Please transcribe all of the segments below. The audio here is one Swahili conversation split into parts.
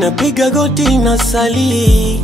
napiga goti na sali.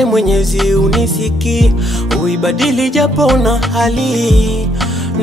E Mwenyezi unisiki uibadili japo na hali.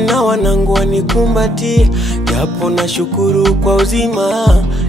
Na wanangu wanikumbati japo na shukuru kwa uzima.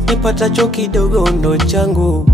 Nipatacho kidogo ndo changu.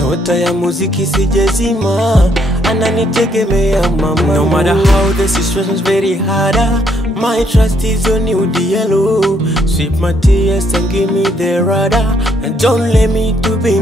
Nyota ya muziki sijezima ananitegemea mama. No matter how the situation's very harder my trust is on you yellow sweep my tears and give me the radar and don't let me to be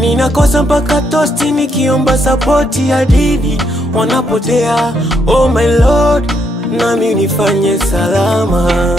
ninakosa mpaka tosti nikiomba sapoti ya didi wanapotea oh my lord nami nifanye salama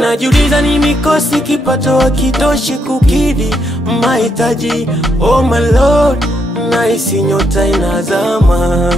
Najiuliza ni mikosi kipato wakitoshi kukidhi mahitaji oh my lord, nahisi nyota inazama.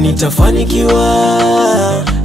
Nitafanikiwa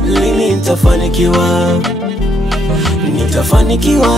lini? Nitafanikiwa, nitafanikiwa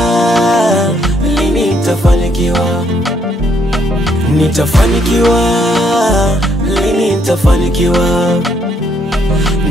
lini? Nitafanikiwa, nitafanikiwa lini? Nitafanikiwa,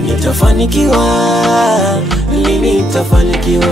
nitafanikiwa lini? Nitafanikiwa,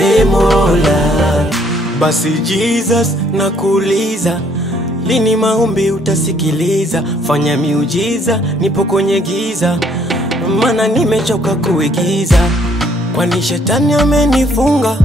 e Mola. Basi Jesus nakuuliza lini maombi utasikiliza? Fanya miujiza, nipo kwenye giza, mana nimechoka kuigiza. Kwani shetani amenifunga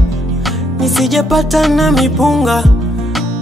nisijepata na mipunga,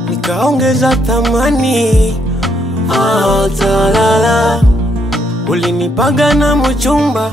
nikaongeza thamani. Ah, ulinipaga na mchumba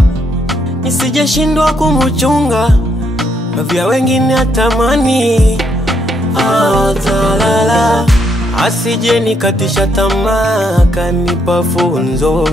nisijeshindwa kumuchunga, vya wengine atamani. Ah, talala asije nikatisha tamaa, kanipa funzo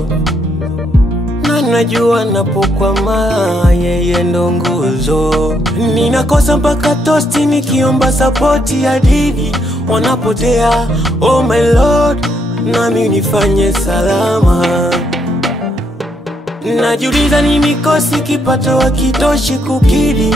na najua napokwama, yeye ndo nguzo. Ninakosa mpaka tosti nikiomba sapoti ya didi, wanapotea oh my lord, nami nifanye salama. Najiuliza ni mikosi kipato wakitoshi kukidhi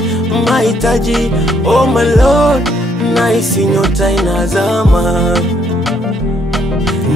mahitaji oh my lord, nahisi nyota inazama.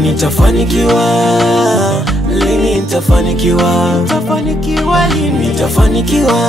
Nitafanikiwa lini? Nitafanikiwa, nitafanikiwa lini? Nitafanikiwa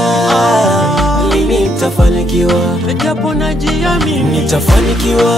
lini? Nitafanikiwa japo najiamini. Nitafanikiwa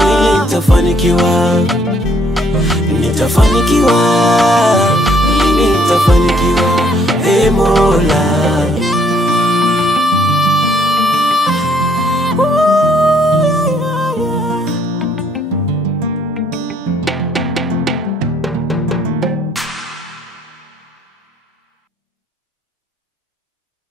lini? Nitafanikiwa, nitafanikiwa lini? Nitafanikiwa, e Mola.